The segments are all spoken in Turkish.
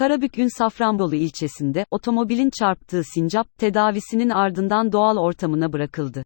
Karabük'ün Safranbolu ilçesinde otomobilin çarptığı sincap tedavisinin ardından doğal ortamına bırakıldı.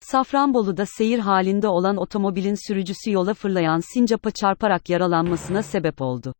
Safranbolu'da seyir halinde olan otomobilin sürücüsü yola fırlayan sincapa çarparak yaralanmasına sebep oldu.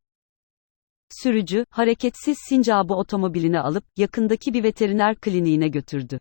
Sürücü, hareketsiz sincabı otomobiline alıp yakındaki bir veteriner kliniğine götürdü.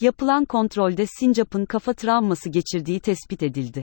Yapılan kontrolde sincapın kafa travması geçirdiği tespit edildi.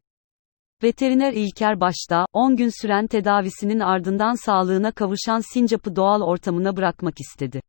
Veteriner İlker Başta, 10 gün süren tedavisinin ardından sağlığına kavuşan sincapı doğal ortamına bırakmak istedi.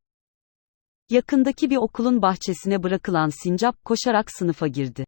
Yakındaki bir okulun bahçesine bırakılan sincap koşarak sınıfa girdi.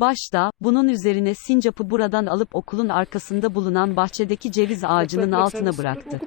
Başta, bunun üzerine sincapı buradan alıp okulun arkasında bulunan bahçedeki ceviz ağacının Bak, bak, altına bıraktı.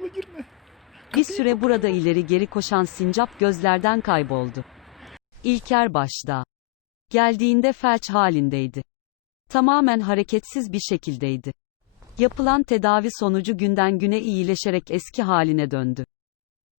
Bir süre burada ileri geri koşan sincap gözlerden kayboldu. İlker başta. Geldiğinde felç halindeydi. Tamamen hareketsiz bir şekildeydi. Yapılan tedavi sonucu günden güne iyileşerek eski haline döndü.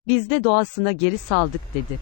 Biz de doğasına geri saldık dedi.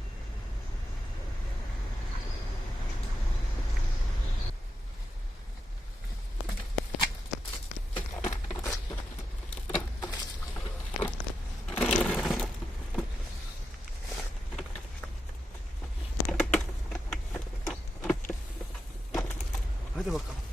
Hadi bakalım.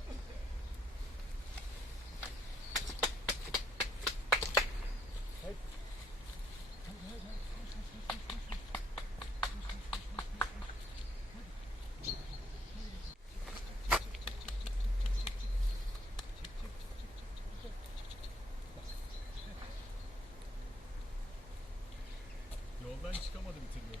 Yoldan çıkamadı bir türlü.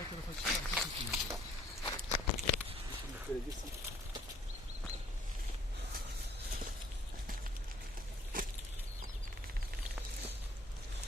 O tarafa çıkarsa çok iyi olacak. Şimdi böyle gitsin.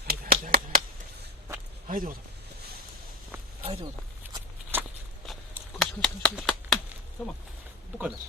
Haydi haydi haydi haydi. Haydi oğlum. Haydi oğlum. Koş koş koş koş. Tamam. Bu kadar.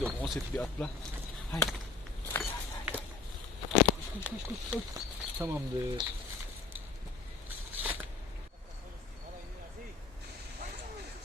Hadi oğlum o seti bir atla. Haydi. Koş koş koş koş. Tamamdır.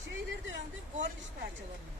Şeyleri de öndüm, korniş parçalarını.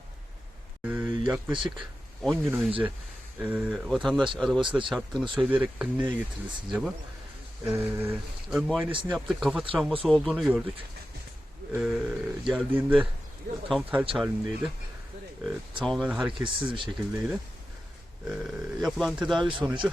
Ee, yaklaşık 10 gün önce e, vatandaş arabasıyla çarptığını söyleyerek kliniğe getirdi sincabı. Ee, ön muayenesini yaptık. Kafa travması olduğunu gördük. Ee, geldiğinde tam felç halindeydi. Ee, tamamen hareketsiz bir şekildeydi. Ee, yapılan tedavi sonucu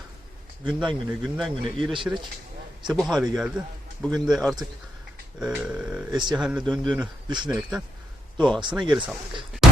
günden güne günden güne iyileşerek işte bu hale geldi. Bugün de artık e, eski haline döndüğünü düşünerekten doğasına geri saldık.